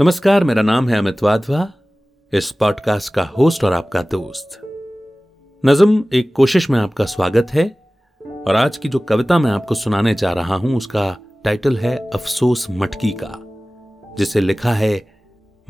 नमस्कार, मेरा नाम है अमित वाधवा, इस पॉडकास्ट का होस्ट और आपका दोस्त। नज़म, एक कोशिश में आपका स्वागत है, और आज की जो कविता मैं आपको सुनाने जा रहा हूँ, उसका टाइटल है अफसोस मटकी का, जिसे लिखा है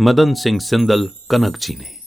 मदन सिंह सिंदल कनक जी ने।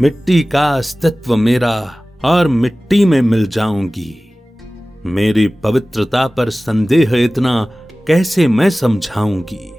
मिट्टी का अस्तित्व मेरा, और मिट्टी में मिल जाऊँगी। मेरी पवित्रता पर संदेह इतना कैसे मैं समझाऊँगी?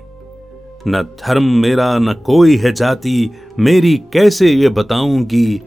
न धर्म मेरा, न कोई है जाति, मेरी कैसे ये बताऊँगी?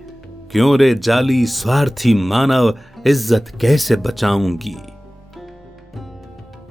क्यों रे जाली स्वार्थी मानव इज़्ज़त कैसे बचाऊँगी?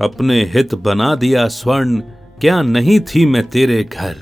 अपने हित बना दिया स्वर्ण, क्या नहीं थी मैं तेरे घर?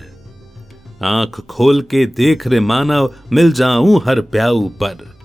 आँख खोल के देख रे मानव, मिल जाऊँ हर प्याऊ पर।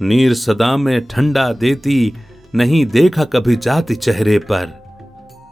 नीर सदा में ठंडा देती नहीं देखा कभी जाति चेहरे पर।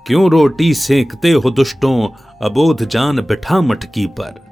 क्यों रोटी सेकते हो दुष्टों, अबोध जान बिठा मटकी पर।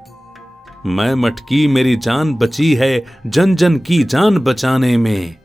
मैं मटकी मेरी जान बची है जन जन की जान बचाने में।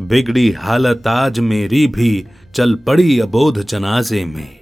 बिगड़ी हालत आज मेरी भी, चल पड़ी अबोध जनाजे में।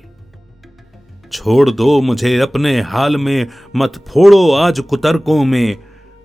छोड़ दो मुझे अपने हाल में, मत फोड़ो आज कुतरकों में।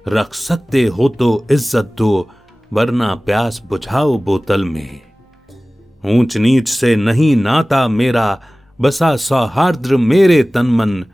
रख सकते हो तो इज़्ज़त दो, वरना प्यास बुझाओ बोतल में। ऊंच नीच से नहीं नाता मेरा, बसा सौहार्द्र मेरे तन मन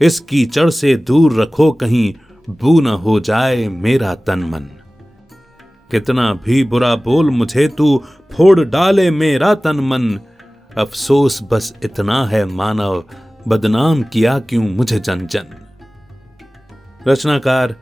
इस कीचड़ से दूर रखो कहीं, बू न हो जाए मेरा तन मन कितना भी बुरा बोल मुझे तू, फोड़ डाले मेरा तन मन अफसोस बस इतना है मानव, बदनाम किया क्यों मुझे जन जन रचनाकार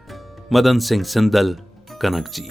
मदन सिंह सिंदल, कनक जी।